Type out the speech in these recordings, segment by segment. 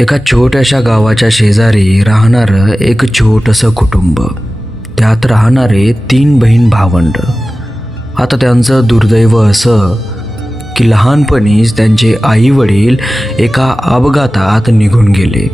एका छोट्याशा गावाच्या शेजारी राहणारं एक छोटंसं कुटुंब. त्यात राहणारे तीन बहीण भावंड. आता त्यांचं दुर्दैव असं की लहानपणीच त्यांचे आई वडील एका अपघातात निघून गेले.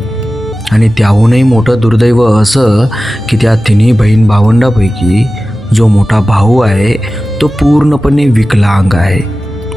आणि त्याहूनही मोठं दुर्दैव असं की त्या तिन्ही बहीण भावंडापैकी जो मोठा भाऊ आहे तो पूर्णपणे विकलांग आहे.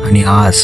आणि आज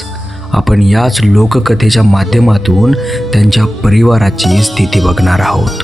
आपण याच लोककथेच्या माध्यमातून त्यांच्या परिवाराची स्थिती बघणार आहोत.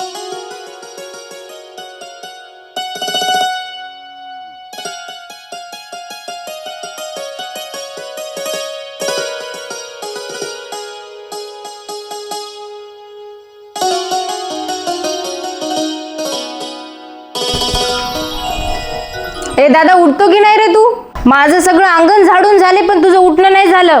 ए दादा उठतो की नाही रे तू? माझं सगळं अंगण झाडून झाले पण तुझं उठणं नाही झालं.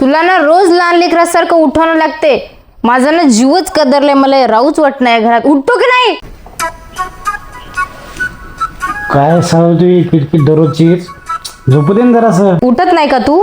तुला ना रोज लहान लेकरासारखं उठवणं लागते. माझा ना जीवच कदरलाय मला राहूच वाट नाही घरात. उठतो की नाही? काय सांगू तुझी किटकिट दररोजचीच झोपू दे ना जरासं. उठत नाही का तू?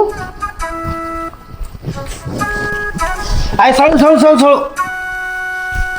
आय साळू साळू साळू साळू.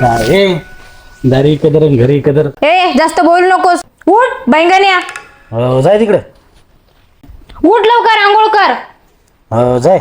काय? दारी कदर आणि घरी कदर. ए जास्त बोलू नकोस. उठ बैंगण्या हो, जाय तिकडे. उठ लवकर आंघोळ कर. हो, जाय.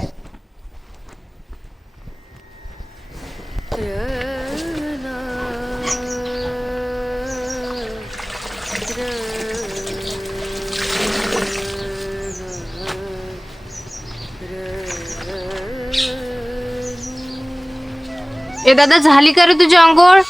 ए दादा झाली का रे तुझी आंघोळ?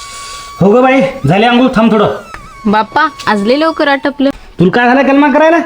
हो ग बाई झाले अंघोळ थांब थोडं. बाप्पा आज लय लवकर आटपलं. तुला काय झालं कलमा करायला?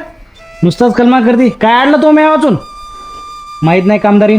नुसताच कलमा करते. काय आणलं तो मी वाचून माहीत नाही कामदारी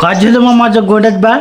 काय झालं मग माझ्या गोड्यात बा?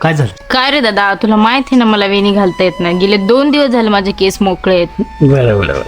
काय झालं? काय रे दादा तुला माहीत आहे ना मला वेणी घालता येत नाही. गेले दोन दिवस झाले माझे केस मोकळे आहेत. बरं बरं बरं.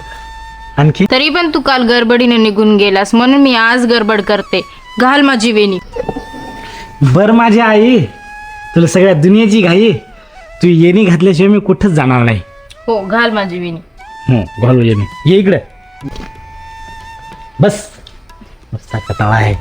आणखी? तरी पण तू काल गडबडीने निघून गेलास म्हणून मी आज गडबड करते. घाल माझी वेणी. बर माझी आई. तुला सगळ्या दुनियाची घाई तू येणी घातल्याशिवाय मी कुठंच जाणार नाही. हो घाल माझी वेणी. हो घालू येणी. ये इकडे. बस. मस्त कटाळा आहे.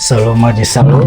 सळो माझी सळो.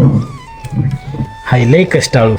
हाय लय कष्टाळू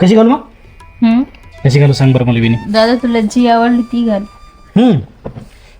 कशी घालू मग? हम्म? कशी घालू सांग बरं मला विनी दादा तुला जी आवडली ती घाल. हम्म.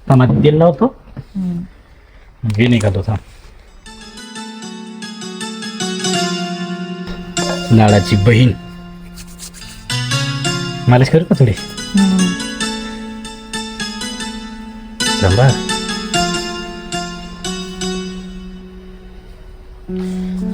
कामात तेल लावतो. विनी घालतो थांब. लाडाची बहीण. मालिश करू का थोडी? थांबा.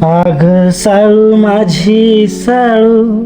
आग साळू माझी साळू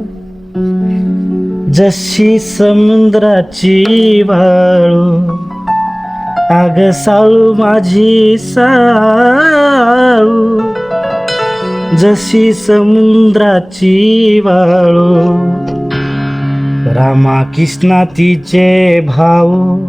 जशी समुद्राची वाळू. आग साळू माझी साळू जशी समुद्राची वाळू रामा कृष्णा तिचे भाऊ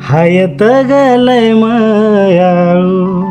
हायत गलय मयाळू.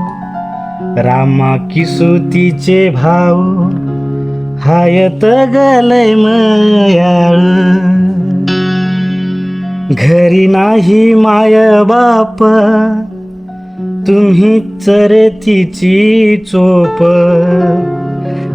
रामा किसुतीचे भाऊ हायत गलय मयाळू. घरी नाही माय बाप तुम्ही चरतीची चोप.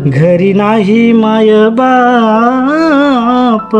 घरी नाही माय बाप.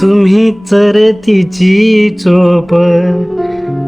तुम्ही चरतीची चोप.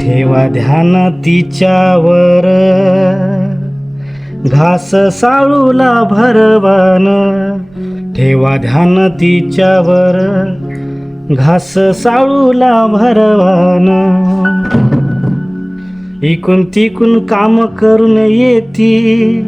ठेवा ध्यान तिच्यावर. घास साळूला भरवान. ठेवा ध्यान तिच्यावर. घास साळूला भरवान. इकून तिकून काम करून येती.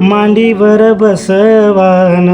मांडीवर बसवान.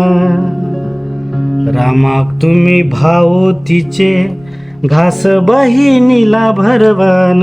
रामाक तुम्ही भाऊ तिचे घास बहिणीला भरवान.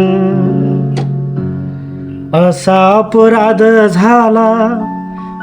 असा अपराध झाला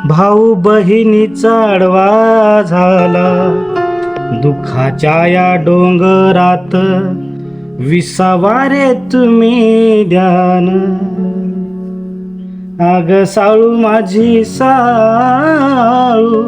भाऊ बहिणीचा आडवा झाला. दुःखाच्या या डोंगरात विसावारे तुम्ही ध्यान. आग साळू माझी साळू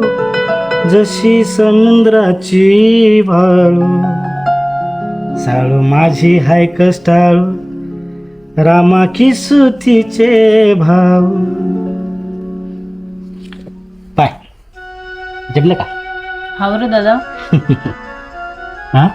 जशी समुद्राची भाळू साळू माझी हाय कष्टाळू रामा किसुतीचे भाऊ. पाय जमलं का? हा रे दादा. हा?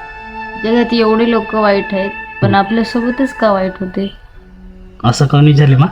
जगात एवढे लोक वाईट आहेत पण आपल्यासोबतच का वाईट होते? असं कमी झाले मा?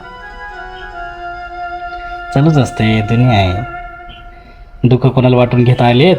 चालूच असते दुनिया आहे. दुःख कोणाला वाटून घेता आलेत?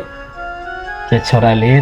त्याच्यावर आलेत.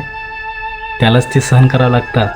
त्यालाच ते सहन करावं लागतात.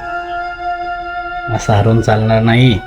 असं हरवून चालणार नाही.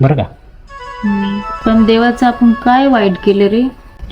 बरं का? पण देवाचं आपण काय वाईट केले रे?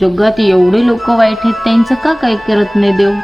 जगात एवढे लोक वाईट आहेत त्यांचं का काय करत नाही देव?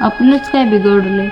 आपलंच काय बिघडले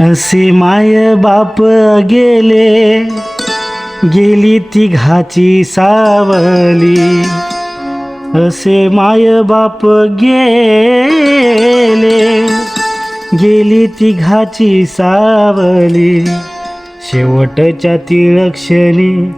असे माय बाप गेले गेली ती घाची सावली. असे माय बाप गेले गेली ती घाची सावली. शेवटच्या तिळक्षणी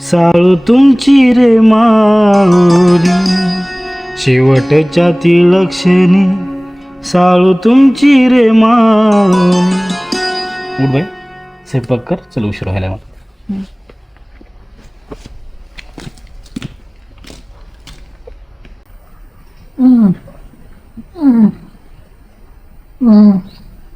साळू तुमची रे माऊली. शेवटच्या तिळक्षणी साळू तुमची रे माऊली उठ बाई. स्वयंपाक कर. चल उशीर व्हायला मला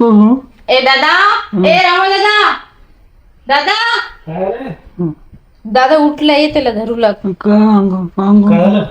हो हो? ए दादा. ए रामा दादा! दादा दादा उठला ये त्याला धरू लाग काय झालं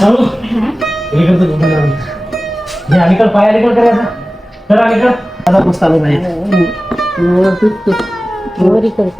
शाळू इकडचं कुठं लावलं? हे अलीकड पाय अलीकड करायचा तर अलीकड. आता पुस्तक आलं नाही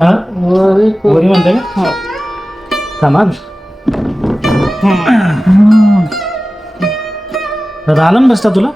हा? वरी म्हणते का? थांबा रानम बसता तुला?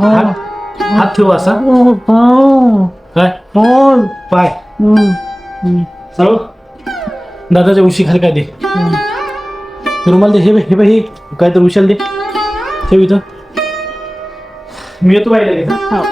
हात हात ठेवू असा? काय? पाय. चालू दादाच्या उशी खाली काय दे? ते रुमाल दे. हे बघ हे बघ हे. काय तर उशाल दे. ठेव इथं. मी येतो बाई लगेच हा.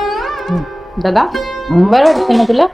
दादा बरं वाटतं ना तुला?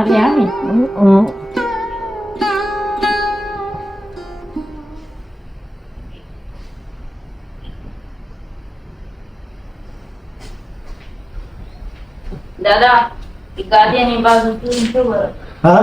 अरे आम्ही. दादा ती गादी आणि बाजू ठेव बरं हा?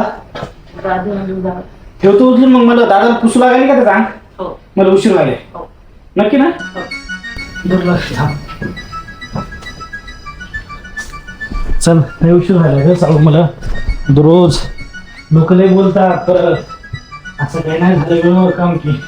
गादी आणि बाजू. ठेवतो उचलून मग मला दादाला पुसू लागली का ते सांग? हो. मला उशीर लागले. हो. नक्की ना? दुर्लक्ष थांब. चल लय उशीर व्हायला ग चालू मला. दररोज लोक लय बोलतात परत. असं काही नाही झालं वेळेवर काम की.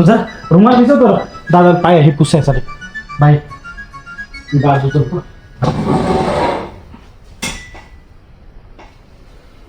तुझा रुमाल दिसतो दादा पाय हे पुसायसाठी. बाय तर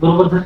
बरोबर धर.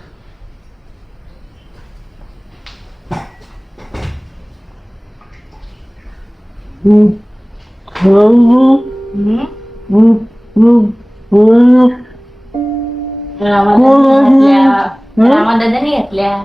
घेतल्या.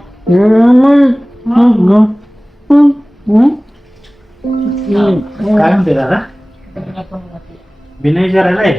काय म्हणते दादा विनय विचारायला आहे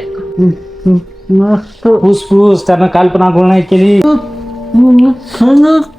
फुस फुस त्यानं काल आंघोळ नाही केली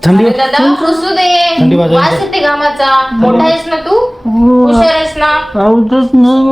थंडी दादा पुसू दे थंडी वाजायला वास येते घामाचा मोठा आहेस ना तू हुशार आहेस ना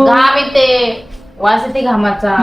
घाम येते वास येते घामाचा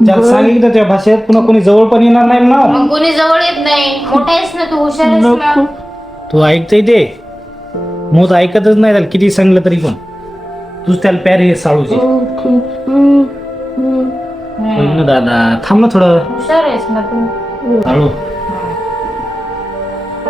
त्याला सांगितलं तुझ्या भाषेत पुन्हा कोणी जवळ पण येणार नाही ना मग कोणी जवळ येत नाही मोठा आहेस ना तू हुशार आहेस ना तू ऐकतय ते मोत ऐकतच नाही त्याला किती सांगलं तरी पण. तूच त्याला प्यार आहे साळूची ना दादा थांब ना थोडं. हुशार आहेस ना तू. साळू.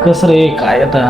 कस रे काय आता?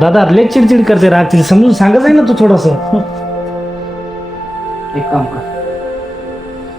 दादा लय चिडचिड करते रात्री. समजून सांगत आहे ना तू थोडस. एक काम कर.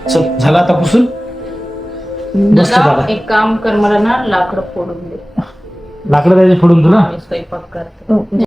चल झालं आता पुसून? दादा एक काम कर मला ना लाकडं फोडून दे. लाकडं द्यायचे फोडून तुला मी स्वयंपाक करते.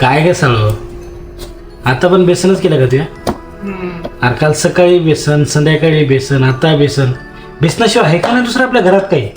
काय काय सांगू? आता पण बेसनच केलं का तुया अरे काल सकाळी बेसन संध्याकाळी बेसन आता बेसन. बेसनाशिवाय आहे का नाही दुसरं आपल्या घरात काही?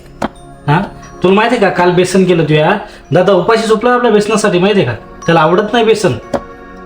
हा? तुला माहिती आहे का काल बेसन केलं तुया? दादा उपाशी झोपला आपल्या बेसनासाठी माहिती आहे का? त्याला आवडत नाही बेसन.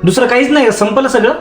दुसरं काहीच नाही का? संपलं सगळं?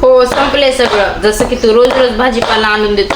हो संपले सगळं. जसं की तू रोज रोज भाजीपाला आणून देतो.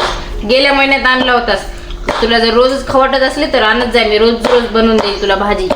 गेल्या महिन्यात आणला होतास. तुला जर रोजच खवाटत असले तर आणत जाय. मी रोज रोज बनवून देईल तुला भाजी.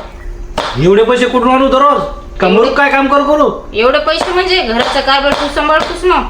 एवढे पैसे कुठून आणू दररोज? का मरू काय काम करू करू? एवढे पैसे म्हणजे घराचा कारभार तू सांभाळतोस ना.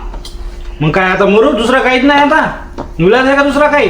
मग काय आता मरू? दुसरा काहीच नाही आता. विलास आहे का दुसरा काही?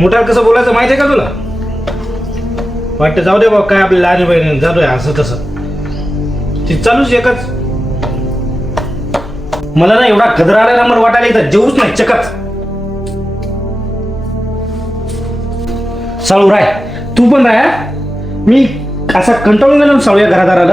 मोठा कसं बोलायचं माहिती आहे का तुला? वाटतं जाऊ दे बाबा काय आपल्या लहान बहिणी दे असं तसं. ते चालूच एकच. मला ना एवढा गदराडा नंबर वाटायला इथं जेवूच नाही चकच. साळू राय. तू पण राय? मी असा कंटाळून गेलो ना साळू या घरादाराला.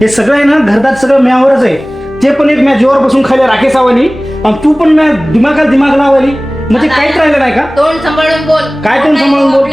हे सगळं आहे ना घरदार सगळं म्यावरच आहे. ते पण एक म्या जीवावर बसून खायला राखे सावली आणि तू पण म्या दिमागाला दिमाग लावली म्हणजे काहीच राहिलं नाही का? तोंड सांभाळून बोल. काय तोंड सांभाळून बोल?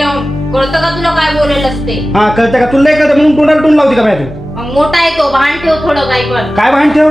कळतं का तुला काय बोलायला असते? हा कळतं का? तुला नाही कळतं? म्हणून तोंडाला तोंड लावते का म्या तू? मग मोठा आहे तो भान ठेव थोडं काही पण. काय भान ठेव?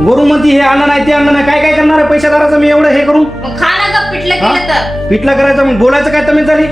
वरून हे आणलं नाही ते आणलं नाही. काय काय करणार आहे? पैशादाराचं मी एवढं हे करू मग खा ना गप पिठलं हा? केलं तर? पिठलं करायचं मग बोलायचं काय? तमीच झाली?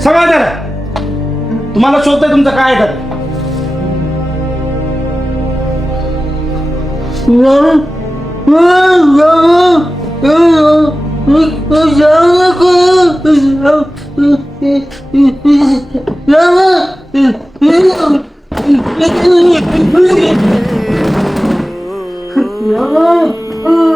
सगळं त्याला तुम्हाला शोधतंय तुमचं काय आहे तर.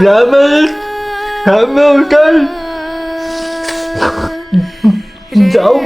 গ্রামের সামনে উঠান যাও।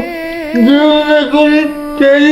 জীবনে করে চাই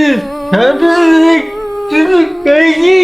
সাথে কিছু খাইনি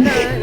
Yeah.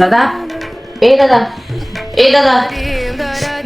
दादा ए दादा ए दादा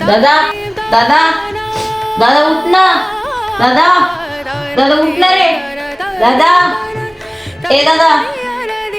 दादा दादा दादा उठ ना दादा दादा उठ ना रे दादा. ए दादा.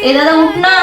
ए दादा उठ ना.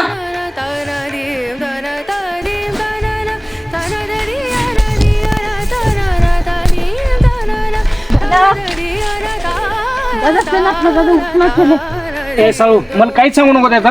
ए साळू मला काहीच सांगू नको त्याचा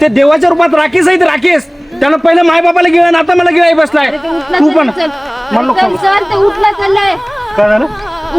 ते देवाच्या रूपात राखीस आहे ते राखीस. त्यानं पहिलं माय बापाला गिळा आता मला गिळाई बसलाय. तू पण. ते उठला चाललाय. काय झालं?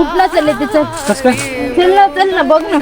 उठला चालले तिचं कस काय? चल ना चल ना बघ ना.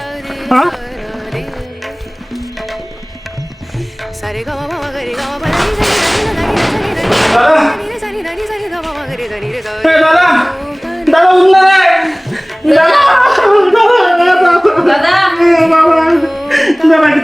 दादा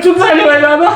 चुप झाली बाबा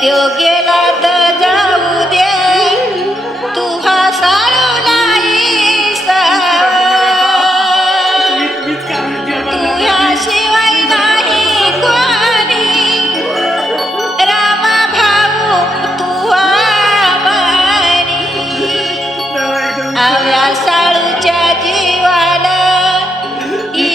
त्यो गेला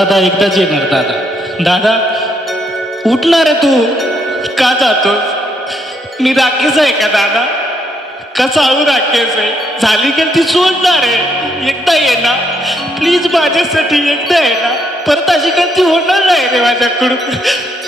दादा एकदाच येणार दादा. दादा उठणार आहे तू? का जातोस? मी राकेश आहे का दादा? का चालू राकेश आहे? झाली की ती सोडणार आहे. एकदा ये ना. प्लीज माझ्यासाठी एकदा ये ना. परत अशी गलती होणार नाही रे माझ्याकडून.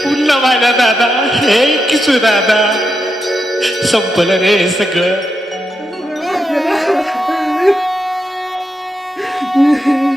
पुन्हा माझ्या दादा. हे किसू दादा. संपलं रे हे सगळं.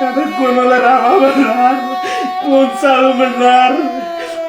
आता कोणाला राहा म्हणणार कोण चालू म्हणणार?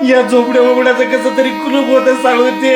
या झोपड्या बोबड्याचं कसं तरी कुलूप होत चालू ते